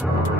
you